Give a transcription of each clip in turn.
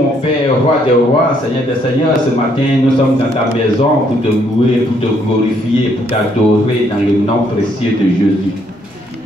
Mon Père, roi des rois, Seigneur des seigneurs, ce matin, nous sommes dans ta maison pour te louer, pour te glorifier, pour t'adorer dans le nom précieux de Jésus.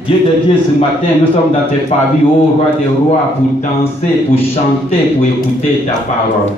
Dieu de Dieu, ce matin, nous sommes dans tes familles, ô roi des rois, pour danser, pour chanter, pour écouter ta parole.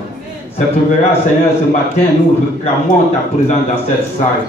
C'est pourquoi, Seigneur, ce matin, nous réclamons ta présence dans cette salle.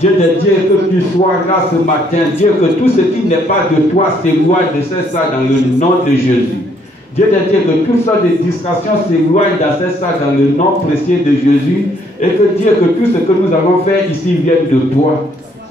Dieu de Dieu, que tu sois là ce matin. Dieu, que tout ce qui n'est pas de toi s'éloigne de cette salle dans le nom de Jésus. Dieu de Dieu, que toutes sortes de distractions s'éloignent dans cette salle dans le nom précieux de Jésus. Et que Dieu, que tout ce que nous avons fait ici vienne de toi.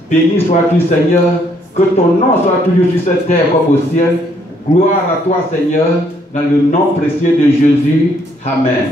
Béni sois-tu, Seigneur. Que ton nom soit toujours sur cette terre comme au ciel. Gloire à toi, Seigneur, dans le nom précieux de Jésus. Amen.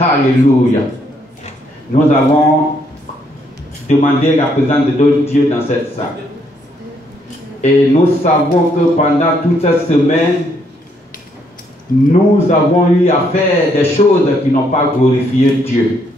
Alléluia. Nous avons demandé la présence de Dieu dans cette salle. Et nous savons que pendant toute cette semaine, nous avons eu à faire des choses qui n'ont pas glorifié Dieu.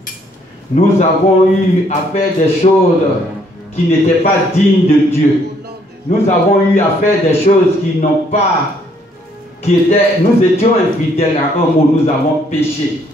Nous avons eu à faire des choses qui n'étaient pas dignes de Dieu. Nous avons eu à faire des choses qui n'ont pas, qui étaient, nous étions infidèles à un mot, nous avons péché.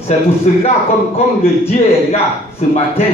C'est pour cela, comme, comme le Dieu est là ce matin,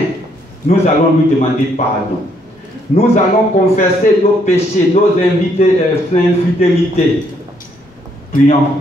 nous allons lui demander pardon. Nous allons confesser nos péchés, nos euh, infidélités. Prions.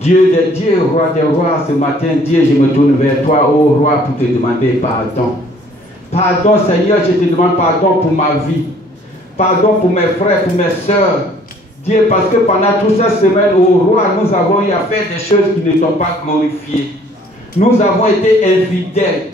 Dieu des dieux, roi des rois, ce matin, Dieu, je me tourne vers toi, ô roi, pour te demander pardon. Pardon, Seigneur, je te demande pardon pour ma vie. Pardon pour mes frères, pour mes soeurs. Dieu, parce que pendant toute cette semaine, au roi, nous avons eu à faire des choses qui ne sont pas glorifiées. Nous avons été infidèles.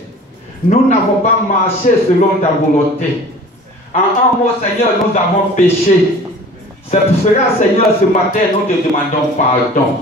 Nous n'avons pas marché selon ta volonté. En un mot, Seigneur, nous avons péché. C'est pour cela, Seigneur, ce matin, nous te demandons pardon.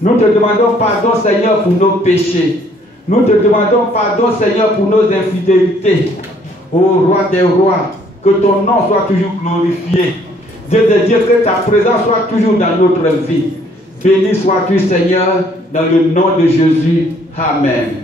Nous te demandons pardon, Seigneur, pour nos péchés. Nous te demandons pardon, Seigneur, pour nos infidélités. Ô roi des rois, que ton nom soit toujours glorifié. Dieu de Dieu, que ta présence soit toujours dans notre vie. Béni sois-tu, Seigneur, dans le nom de Jésus. Amen.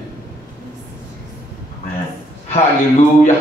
Amen. Alléluia.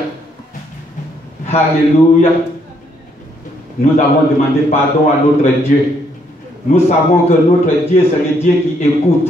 Alléluia. Nous avons demandé pardon à notre Dieu. Nous savons que notre Dieu, c'est le Dieu qui écoute.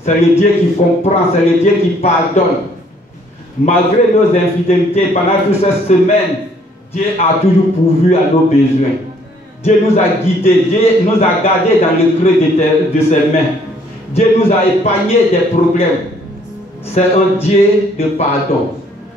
C'est le Dieu qui comprend. C'est le Dieu qui pardonne. Malgré nos infidélités, pendant toute cette semaine, Dieu a toujours pourvu à nos besoins. Dieu nous a guidés. Dieu nous a gardés dans le creux de, de ses mains. Dieu nous a épargné des problèmes. C'est un Dieu de pardon.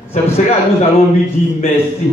C'est pour cela que nous allons lui dire merci.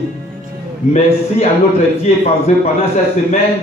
Merci à notre Dieu parce que pendant cette semaine,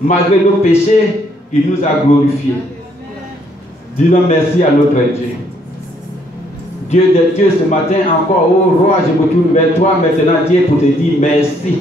malgré nos péchés, il nous a glorifiés. Disons merci à notre Dieu. Dieu de Dieu, ce matin encore, oh roi, je me tourne vers toi maintenant, Dieu, pour te dire merci.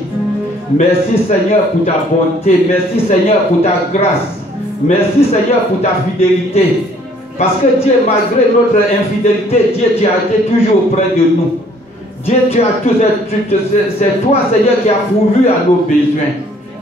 Merci Seigneur pour ta bonté. Merci Seigneur pour ta grâce. Merci Seigneur pour ta fidélité. Parce que Dieu, malgré notre infidélité, Dieu, tu as été toujours près de nous. Dieu, tu as tout, c'est toi, Seigneur, qui as pourvu à nos besoins.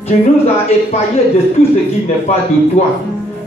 Tu nous as épargnés de tout ce qui n'est pas de toi.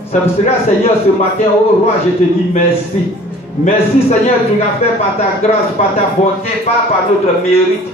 C'est pour cela, Seigneur, ce matin, oh roi, je te dis merci. Merci, Seigneur, tu l'as fait par ta grâce, par ta bonté, pas par notre mérite.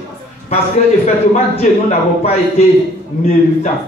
Parce que, effectivement, Dieu, nous n'avons pas été méritants.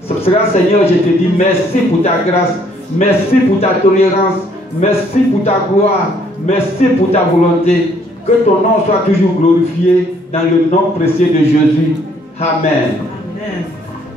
C'est pour cela, Seigneur, je te dis merci pour ta grâce. Merci pour ta tolérance. Merci pour ta gloire. Merci pour ta volonté. Que ton nom soit toujours glorifié dans le nom précieux de Jésus. Amen. Amen.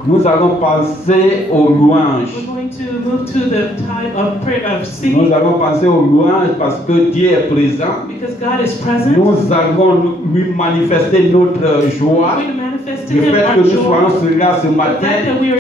Nous allons passer aux louanges. We're going to move to the time of prayer of Nous allons passer aux louanges parce que Dieu est présent. because God is present. Nous allons lui manifester notre joie. Le fait que nous soyons là ce matin